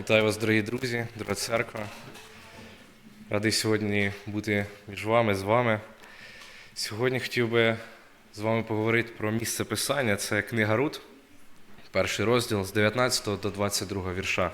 Вітаю вас, дорогі друзі, дорога церква. Радий сьогодні бути між вами, з вами. Сьогодні хотів би з вами поговорити про місце писання. Це книга Рут, перший розділ з 19 до 22 вірша.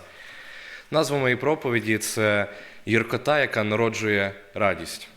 Назва моєї проповіді це гіркота, яка народжує радість.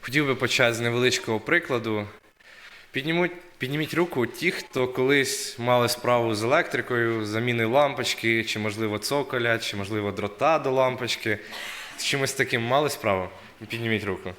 Хотів би почати з невеличкого прикладу. Піднімуть, підніміть руку ті, хто колись мали справу з електрикою, заміни лампочки, чи, можливо, цоколя, чи, можливо, дрота до лампочки. З чимось таким мали справу? Підніміть руку.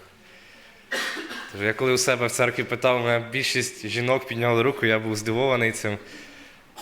Тож я коли у себе в церкві питав, мене більшість жінок підняли руку, я був здивований цим.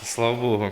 Слава Богу.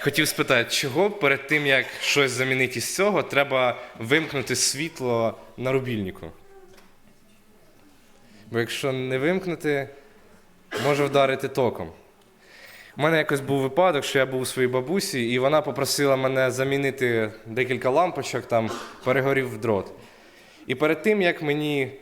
Хотів спитати, чого перед тим, як щось замінити із цього, треба вимкнути світло на рубільнику? Бо якщо не вимкнути, може вдарити током. У мене якось був випадок, що я був у своїй бабусі, і вона попросила мене замінити декілька лампочок, там перегорів дрот. І перед тим, як мені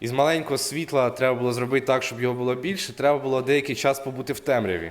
із маленького світла треба було зробити так, щоб його було більше, треба було деякий час побути в темряві.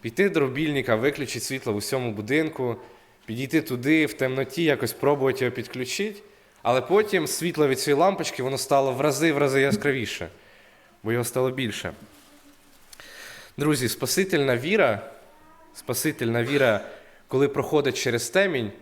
Піти до рубільника, виключити світло в усьому будинку, підійти туди, в темноті, якось пробувати його підключити. Але потім світло від цієї лампочки воно стало в рази в рази яскравіше, бо його стало більше. Друзі, спасительна віра, спасительна віра, коли проходить через темінь,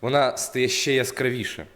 вона стає ще яскравіше.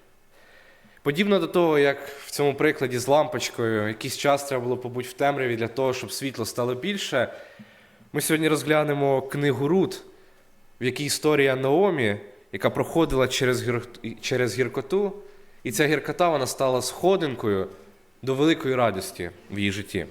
Подібно до того, як в цьому прикладі з лампочкою, якийсь час треба було побути в темряві для того, щоб світло стало більше. Ми сьогодні розглянемо книгу Рут, в якій історія Наомі, яка проходила через, гір... через гіркоту, і ця гіркота вона стала сходинкою до великої радості в її житті.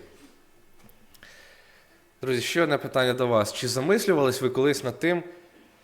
Друзі, ще одне питання до вас. Чи замислювались ви колись над тим,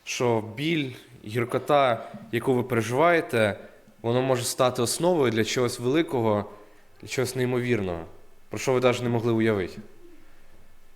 що біль, гіркота, яку ви переживаєте, воно може стати основою для чогось великого, для чогось неймовірного, про що ви навіть не могли уявити?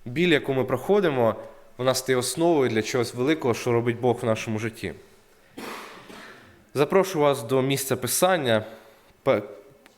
Біль, яку ми проходимо, вона стає основою для чогось великого, що робить Бог в нашому житті. Запрошую вас до місця писання.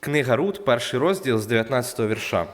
Книга Рут, перший розділ з 19 вірша.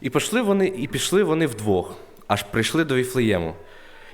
І пішли вони, і пішли вони вдвох, аж прийшли до Віфлеєму.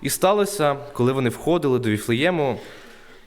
І сталося, коли вони входили до Віфлеєму,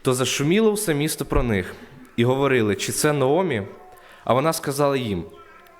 то зашуміло все місто про них, і говорили, чи це Наомі? А вона сказала їм: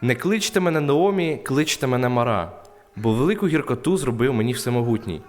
Не кличте мене Наомі, кличте мене Мара, бо велику гіркоту зробив мені всемогутній.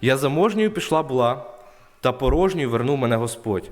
Я заможньою пішла була, та порожньою вернув мене Господь.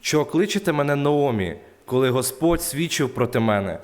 Чого кличете мене Наомі, коли Господь свідчив проти мене,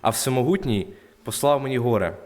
а всемогутній послав мені горе.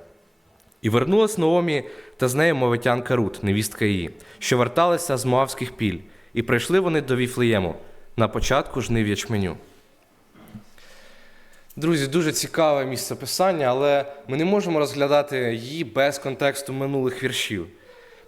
І вернулась Наомі та з нею мовитянка Рут, невістка її, що верталися з Моавських піль, і прийшли вони до Віфлеєму на початку жнив ячменю. Друзі, дуже цікаве місце писання, але ми не можемо розглядати її без контексту минулих віршів.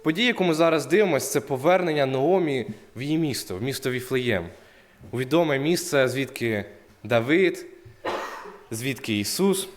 Подія, яку ми зараз дивимося, це повернення Наомі в її місто, в місто Віфлеєм. У відоме місце, звідки Давид, звідки Ісус.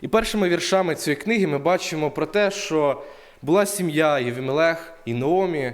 І першими віршами цієї книги ми бачимо про те, що була сім'я Євімелех і Наомі.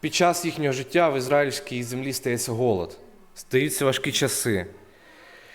Під час їхнього життя в ізраїльській землі стається голод, стаються важкі часи.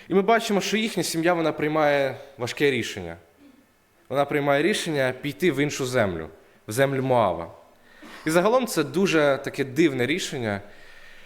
І ми бачимо, що їхня сім'я вона приймає важке рішення. Вона приймає рішення піти в іншу землю, в землю Моава. І загалом це дуже таке дивне рішення,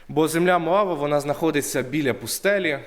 бо земля Моава вона знаходиться біля пустелі,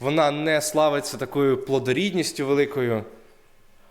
вона не славиться такою плодорідністю великою.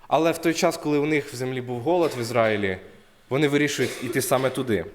Але в той час, коли у них в землі був голод в Ізраїлі, вони вирішують іти саме туди.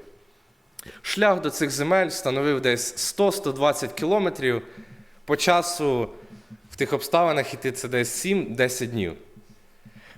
Шлях до цих земель становив десь 100-120 кілометрів. По часу в тих обставинах іти це десь 7-10 днів.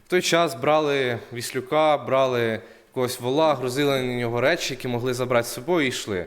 В той час брали віслюка, брали якогось вола, грузили на нього речі, які могли забрати з собою і йшли.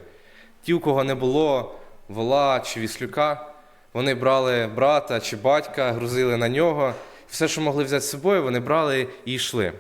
Ті, у кого не було вола чи віслюка, вони брали брата чи батька, грузили на нього. Все, що могли взяти з собою, вони брали і йшли.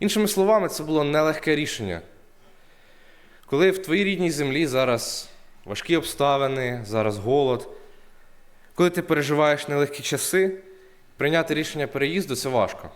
Іншими словами, це було нелегке рішення. Коли в твоїй рідній землі зараз важкі обставини, зараз голод, коли ти переживаєш нелегкі часи, прийняти рішення переїзду це важко.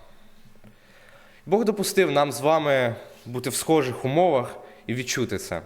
Бог допустив нам з вами бути в схожих умовах і відчути це.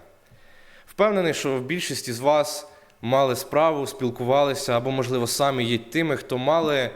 Впевнений, що в більшості з вас мали справу, спілкувалися або, можливо, самі є тими, хто мали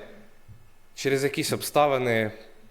через якісь обставини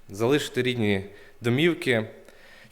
залишити рідні домівки,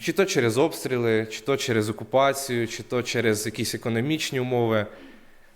Чи то через обстріли, чи то через окупацію, чи то через якісь економічні умови,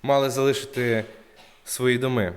мали залишити свої доми.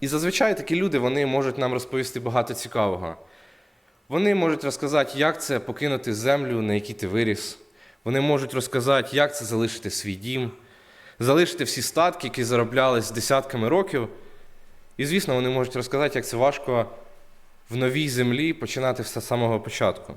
І зазвичай такі люди вони можуть нам розповісти багато цікавого. Вони можуть розказати, як це покинути землю, на якій ти виріс. Вони можуть розказати, як це залишити свій дім, залишити всі статки, які зароблялись десятками років. І, звісно, вони можуть розказати, як це важко в новій землі починати все з самого початку.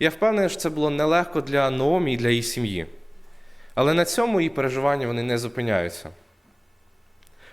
Я впевнений, що це було нелегко для Наомі і для її сім'ї. Але на цьому її переживання вони не зупиняються.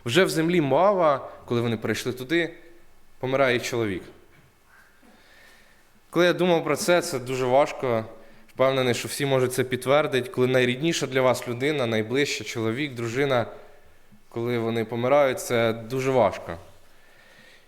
Вже в землі Моава, коли вони прийшли туди, помирає чоловік. Коли я думав про це, це дуже важко. Впевнений, що всі можуть це підтвердити, коли найрідніша для вас людина, найближча чоловік, дружина, коли вони помирають, це дуже важко.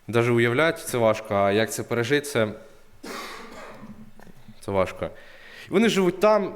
Навіть уявляти це важко, а як це пережити, це, це важко. І вони живуть там,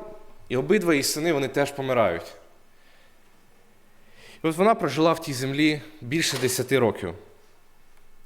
і обидва її сини вони теж помирають. І от вона прожила в тій землі більше 10 років.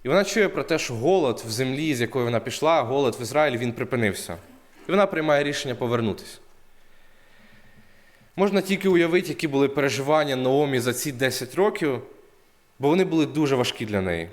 І вона чує про те, що голод в землі, з якої вона пішла, голод в Ізраїлі, він припинився. І вона приймає рішення повернутися. Можна тільки уявити, які були переживання Наомі за ці 10 років, бо вони були дуже важкі для неї.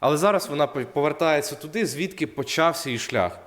Але зараз вона повертається туди, звідки почався її шлях,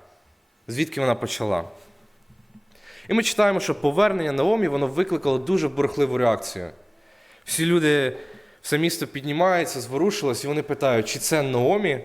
звідки вона почала. І ми читаємо, що повернення Наомі воно викликало дуже бурхливу реакцію. Всі люди, все місто піднімається, зворушилось, і вони питають, чи це Наомі?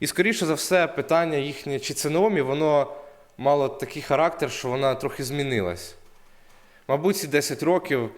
І, скоріше за все, питання їхнє, чи це Наомі, воно мало такий характер, що вона трохи змінилась. Мабуть, ці 10 років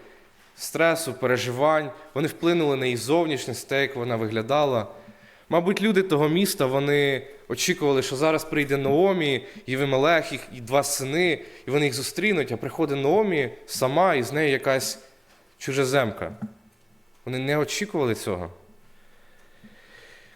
стресу, переживань, вони вплинули на її зовнішність, те, як вона виглядала. Мабуть, люди того міста вони очікували, що зараз прийде Наомі, і Вимелех, їх і два сини, і вони їх зустрінуть, а приходить Наомі сама, і з нею якась чужеземка. Вони не очікували цього.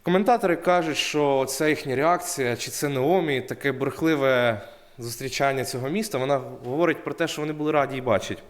Коментатори кажуть, що це їхня реакція, чи це Наомі, таке бурхливе зустрічання цього міста, вона говорить про те, що вони були раді і бачать.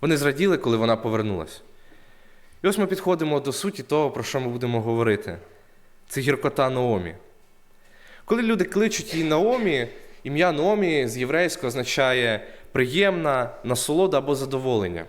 Вони зраділи, коли вона повернулась. І ось ми підходимо до суті того, про що ми будемо говорити. Це гіркота Наомі. Коли люди кличуть її Наомі, ім'я Наомі з єврейського означає приємна, насолода або задоволення.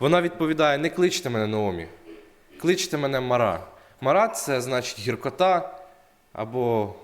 Вона відповідає: не кличте мене Наомі, кличте мене Мара. Мара це значить гіркота або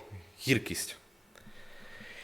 гіркість.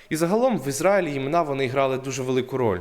І загалом в Ізраїлі імена вони грали дуже велику роль.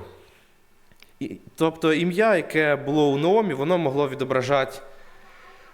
І, тобто ім'я, яке було у Наомі, воно могло відображати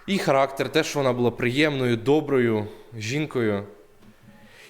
і характер, те, що вона була приємною, доброю жінкою.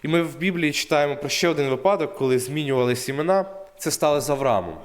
І ми в Біблії читаємо про ще один випадок, коли змінювалися імена, це стало з Авраамом.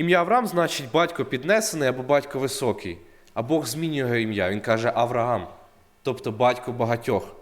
Ім'я Авраам значить батько піднесений або батько високий. А Бог змінює його ім'я. Він каже Авраам, тобто батько багатьох.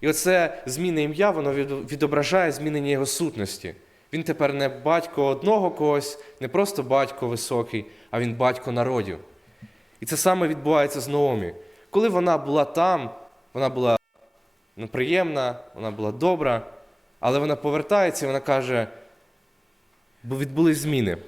І оце зміни ім'я, воно відображає змінення його сутності. Він тепер не батько одного когось, не просто батько високий, а він батько народів. І це саме відбувається з Наомі. Коли вона була там, вона була приємна, вона була добра, але вона повертається і вона каже, бо відбулись зміни.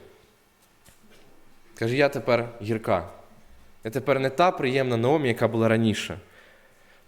Каже, я тепер гірка. Я тепер не та приємна Наомі, яка була раніше.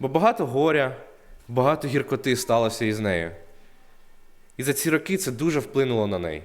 Бо багато горя, багато гіркоти сталося із нею. І за ці роки це дуже вплинуло на неї.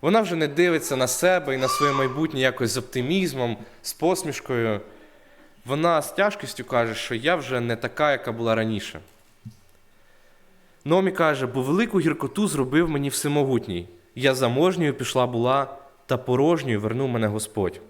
Вона вже не дивиться на себе і на своє майбутнє якось з оптимізмом, з посмішкою. Вона з тяжкістю каже, що я вже не така, яка була раніше. Номі каже, бо велику гіркоту зробив мені всемогутній. Я заможньою пішла була, та порожньою вернув мене Господь.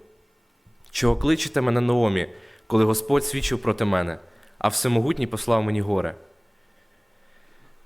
Чого кличете мене Наомі, коли Господь свідчив проти мене, а всемогутній послав мені горе?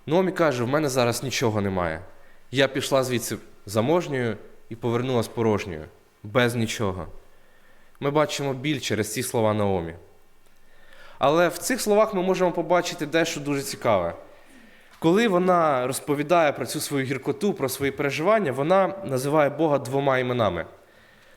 Номі каже, в мене зараз нічого немає. Я пішла звідси заможньою і повернулася порожньою, без нічого. Ми бачимо біль через ці слова Наомі. Але в цих словах ми можемо побачити дещо дуже цікаве. Коли вона розповідає про цю свою гіркоту, про свої переживання, вона називає Бога двома іменами.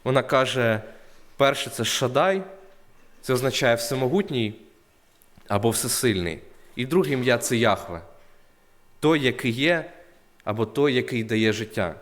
Вона каже: перше це Шадай, це означає всемогутній або всесильний. І друге ім'я це Яхве, той, який є, або той, який дає життя.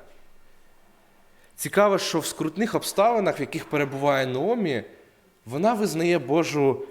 Цікаво, що в скрутних обставинах, в яких перебуває Наомі, вона визнає Божу,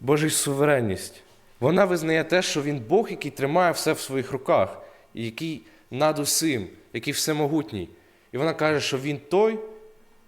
Божу суверенність. Вона визнає те, що він Бог, який тримає все в своїх руках. і який над усім, який всемогутній. І вона каже, що він той,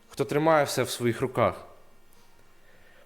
хто тримає все в своїх руках.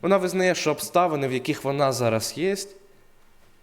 Вона визнає, що обставини, в яких вона зараз є,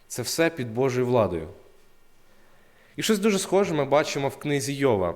це все під Божою владою. І щось дуже схоже ми бачимо в книзі Йова.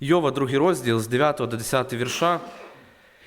Йова, другий розділ з 9 до 10 вірша.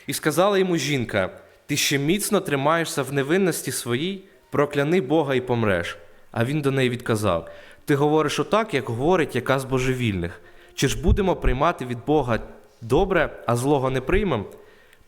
І сказала йому жінка: Ти ще міцно тримаєшся в невинності своїй, прокляни Бога і помреш. А він до неї відказав: Ти говориш отак, як говорить яка з божевільних. Чи ж будемо приймати від Бога добре, а злого не приймемо?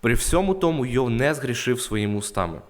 При всьому тому Йов не згрішив своїми устами.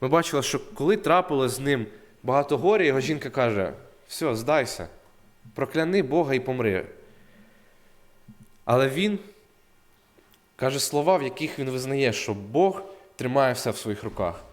Ми бачили, що коли трапилось з ним багато горя, його жінка каже: все, здайся, прокляни Бога і помри. Але він каже слова, в яких він визнає, що Бог тримає все в своїх руках.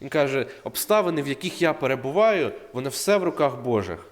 Він каже, обставини, в яких я перебуваю, вони все в руках Божих.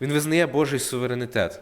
Він визнає Божий суверенітет.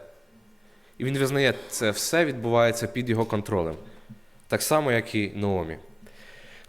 І він визнає, це все відбувається під його контролем. Так само, як і Наомі.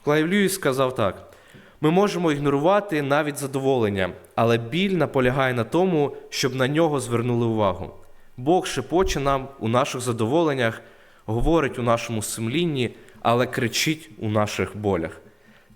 Клайв Льюіс сказав так: ми можемо ігнорувати навіть задоволення, але біль наполягає на тому, щоб на нього звернули увагу. Бог шепоче нам у наших задоволеннях, говорить у нашому сумлінні, але кричить у наших болях.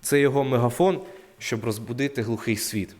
Це його мегафон, щоб розбудити глухий світ.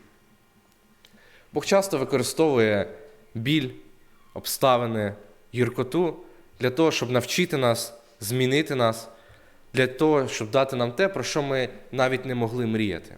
Бог часто використовує біль, обставини, гіркоту для того, щоб навчити нас, змінити нас, для того, щоб дати нам те, про що ми навіть не могли мріяти.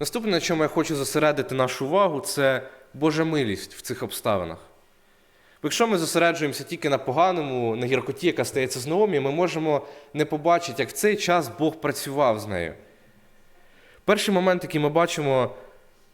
Наступне, на чому я хочу зосередити нашу увагу, це Божа милість в цих обставинах. Якщо ми зосереджуємося тільки на поганому, на гіркоті, яка стається з Наомі, ми можемо не побачити, як в цей час Бог працював з нею. Перший момент, який ми бачимо,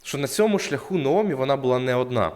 що на цьому шляху Наомі вона була не одна.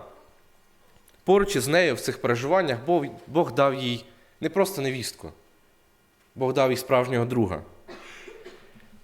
Поруч із нею в цих переживаннях Бог, Бог дав їй не просто невістку, Бог дав їй справжнього друга.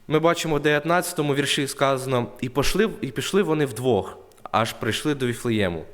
Ми бачимо в 19 му вірші сказано: і пішли, і пішли вони вдвох, аж прийшли до Віфлеєму.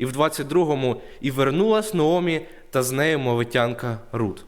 І в 22-му і вернулась Наомі та з нею мовитянка Рут.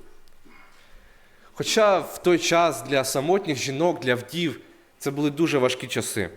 Хоча в той час для самотніх жінок, для вдів, це були дуже важкі часи.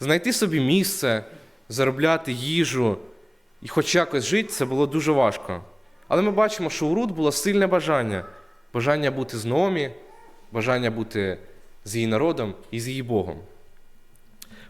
Знайти собі місце, заробляти їжу і хоч якось жити, це було дуже важко. Але ми бачимо, що у Рут було сильне бажання бажання бути з Наомі, бажання бути з її народом і з її Богом.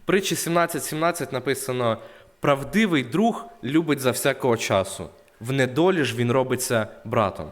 Притчі 17.17 написано: правдивий друг любить за всякого часу, в недолі ж він робиться братом.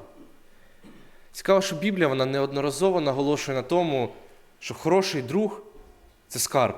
Цікаво, що Біблія вона неодноразово наголошує на тому, що хороший друг це скарб,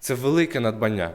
це велике надбання.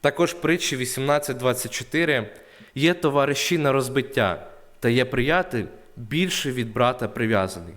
Також притчі 18.24 є товариші на розбиття, та є приятель більше від брата прив'язаний.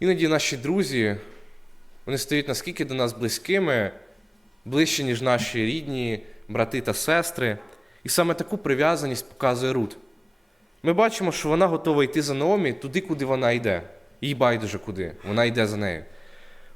Іноді наші друзі, вони стають наскільки до нас близькими, ближче, ніж наші рідні, брати та сестри. І саме таку прив'язаність показує Рут. Ми бачимо, що вона готова йти за Наомі туди, куди вона йде. Їй байдуже куди, вона йде за нею.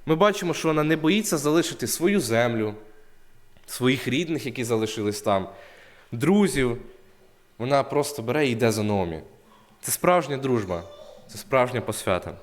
Ми бачимо, що вона не боїться залишити свою землю, своїх рідних, які залишились там, друзів. Вона просто бере і йде за Наомі. Це справжня дружба, це справжня посвята.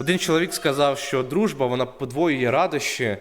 Один чоловік сказав, що дружба вона подвоює радощі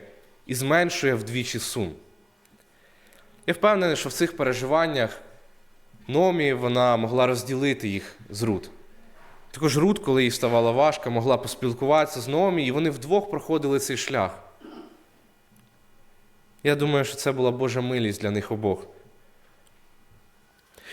і зменшує вдвічі сум. Я впевнений, що в цих переживаннях Номі вона могла розділити їх з Рут. Також Рут, коли їй ставало важко, могла поспілкуватися з Номі, і вони вдвох проходили цей шлях. Я думаю, що це була Божа милість для них обох.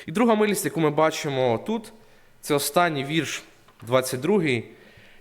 І друга милість, яку ми бачимо тут, це останній вірш, 22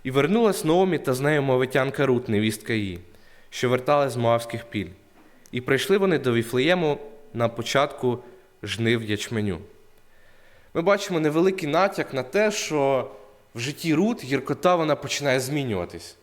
І вернулась Наомі та з нею мовитянка Рут, невістка її, що верталась з Моавських піль. І прийшли вони до Віфлеєму на початку жнив ячменю. Ми бачимо невеликий натяк на те, що в житті Рут гіркота вона починає змінюватись.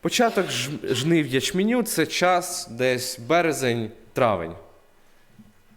Початок жнив ячменю це час десь березень-травень.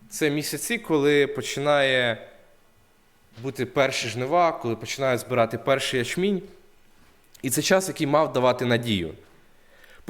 Це місяці, коли починає бути перші жнива, коли починають збирати перший ячмінь. І це час, який мав давати надію.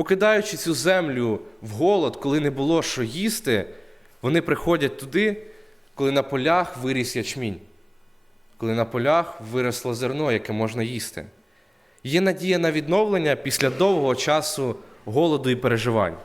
Покидаючи цю землю в голод, коли не було що їсти, вони приходять туди, коли на полях виріс ячмінь, коли на полях виросло зерно, яке можна їсти. Є надія на відновлення після довгого часу голоду і переживань.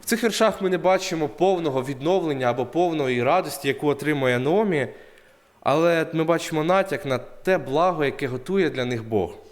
В цих віршах ми не бачимо повного відновлення або повної радості, яку отримує Наомі, але ми бачимо натяк на те благо, яке готує для них Бог.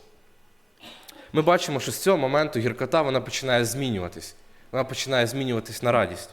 Ми бачимо, що з цього моменту гіркота вона починає змінюватись. Вона починає змінюватись на радість.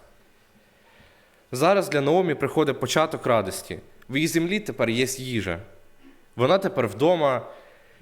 Зараз для Наомі приходить початок радості. В її землі тепер є їжа. Вона тепер вдома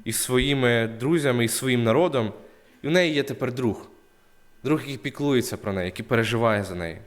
із своїми друзями, із своїм народом, і в неї є тепер друг. Друг, який піклується про неї, який переживає за неї.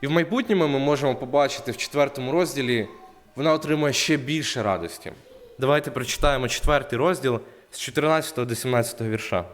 І в майбутньому ми можемо побачити в четвертому розділі, вона отримує ще більше радості. Давайте прочитаємо четвертий розділ з 14 до 17 вірша.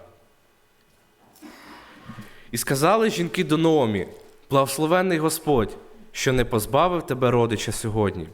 І сказали жінки до Наомі, благословенний Господь, що не позбавив тебе родича сьогодні.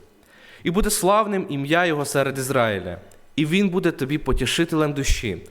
І буде славним ім'я Його серед Ізраїля, і він буде тобі потішителем душі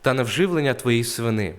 та навживлення твоєї свини.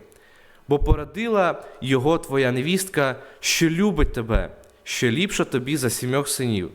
Бо породила його твоя невістка, що любить тебе, що ліпша тобі за сімьох синів.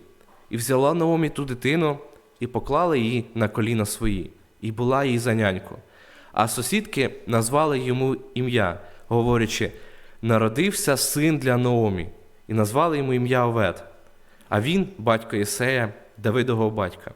І взяла Наомі ту дитину і поклала її на коліна свої, і була їй за няньку. А сусідки назвали йому ім'я, говорячи: народився син для Наомі, і назвали йому ім'я Овед, а він батько Єсея, Давидового батька.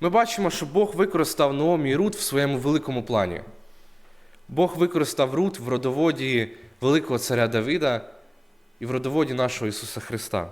Ми бачимо, що Бог використав Наомі і Рут в своєму великому плані. Бог використав Рут в родоводі великого царя Давида і в родоводі нашого Ісуса Христа.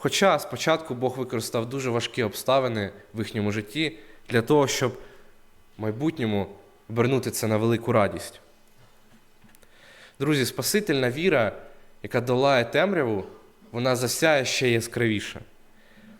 Хоча спочатку Бог використав дуже важкі обставини в їхньому житті для того, щоб в майбутньому обернути це на велику радість. Друзі, Спасительна віра, яка долає темряву, вона засяє ще яскравіше.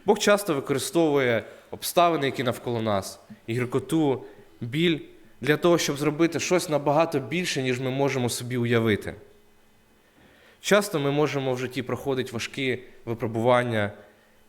Бог часто використовує обставини, які навколо нас, і гіркоту, біль для того, щоб зробити щось набагато більше, ніж ми можемо собі уявити. Часто ми можемо в житті проходити важкі випробування,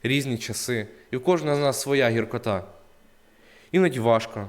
різні часи, і у кожного з нас своя гіркота. Іноді важко,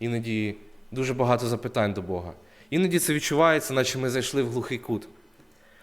іноді дуже багато запитань до Бога. Іноді це відчувається, наче ми зайшли в глухий кут.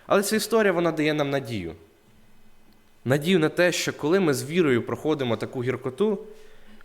Але ця історія вона дає нам надію. Надію на те, що коли ми з вірою проходимо таку гіркоту,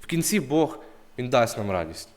в кінці Бог Він дасть нам радість.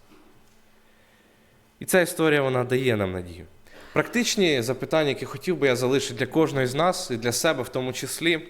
І ця історія вона дає нам надію. Практичні запитання, які хотів би я залишити для кожного з нас і для себе в тому числі,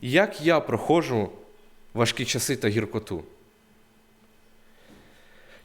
як я проходжу важкі часи та гіркоту?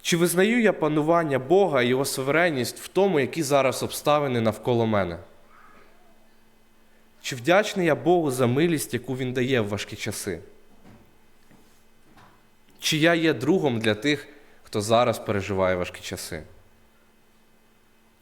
Чи визнаю я панування Бога і Його суверенність в тому, які зараз обставини навколо мене? Чи вдячний я Богу за милість, яку Він дає в важкі часи? Чи я є другом для тих, хто зараз переживає важкі часи?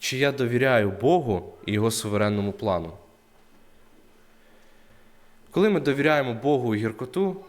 Чи я довіряю Богу і Його суверенному плану? Коли ми довіряємо Богу і гіркоту,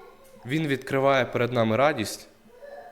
Він відкриває перед нами радість,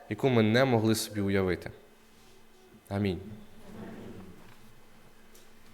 яку ми не могли собі уявити. Амінь.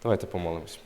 Давайте помолимось.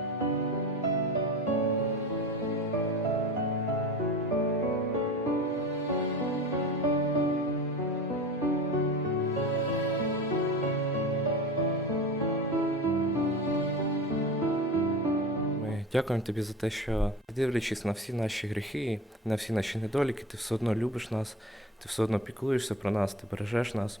Дякуємо тобі за те, що дивлячись на всі наші гріхи, на всі наші недоліки, ти все одно любиш нас, ти все одно піклуєшся про нас, ти бережеш нас.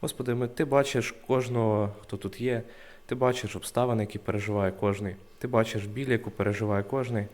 Господи, ми, ти бачиш кожного, хто тут є, ти бачиш обставини, які переживає кожний, ти бачиш біль, яку переживає кожний.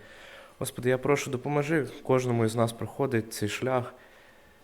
Господи, я прошу, допоможи кожному із нас проходити цей шлях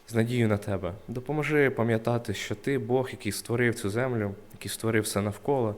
з надією на тебе. Допоможи пам'ятати, що ти Бог, який створив цю землю, який створив все навколо.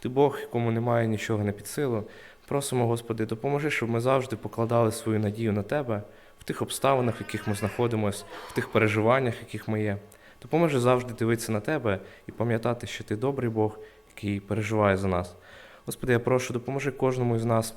Ти Бог, якому немає нічого не під силу. Просимо, Господи, допоможи, щоб ми завжди покладали свою надію на Тебе в тих обставинах, в яких ми знаходимося, в тих переживаннях, яких ми є. Допоможи завжди дивитися на Тебе і пам'ятати, що Ти добрий Бог, який переживає за нас. Господи, я прошу, допоможи кожному із нас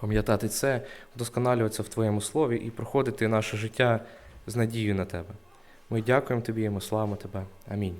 пам'ятати це, вдосконалюватися в Твоєму слові і проходити наше життя з надією на Тебе. Ми дякуємо Тобі і ми славимо Тебе. Амінь.